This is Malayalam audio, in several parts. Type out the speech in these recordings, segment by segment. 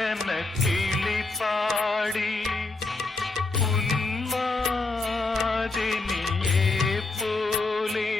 என கிளி பாடி உன்மாதினியே போலே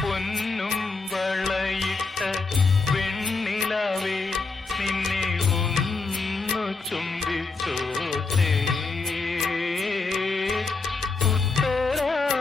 பொன்னும் വളയിട്ട വെണ്ണിലാവേ നിന്നെ ഒന്നു ചുംബിച്ചോട്ടേ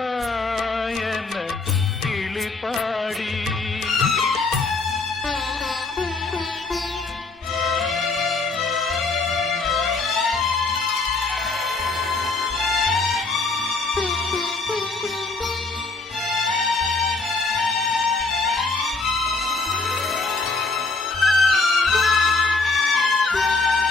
ഉത്തരായന കിളിപ്പാടി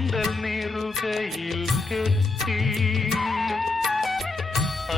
കൂന്തൽ നീറുകയിൽ കെട്ടി.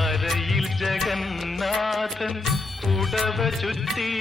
അരയിൽ ജഗന്നാഥൻ ഉടവ ചുറ്റി.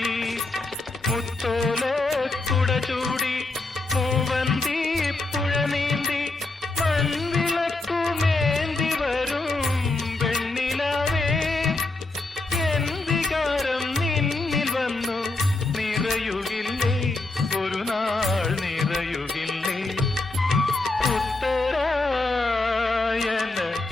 മുത്തോലെ കുട ചൂടി മൂവന്തി പുഴ നീന്തി. മൺവിളക്കുമേന്തി വരും വെണ്ണിലാവേ. എന്തികാരം നിന്നിൽ വന്നു നിറയുകില്ലേ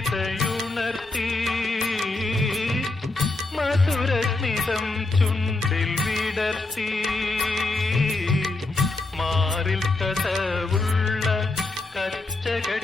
കവിതയുണർത്തി മധുരസ്മിതം ചുണ്ടിൽ വിടർത്തി. മാറിൽ കഥവുള്ള കച്ചകട്ടി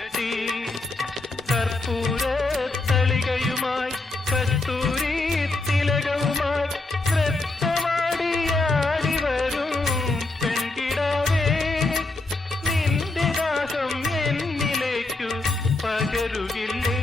പകരുകില്ലേ?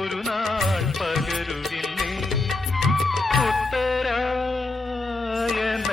ഒരു നാൾ പകരുകില്ലേ? ഉത്തരായണ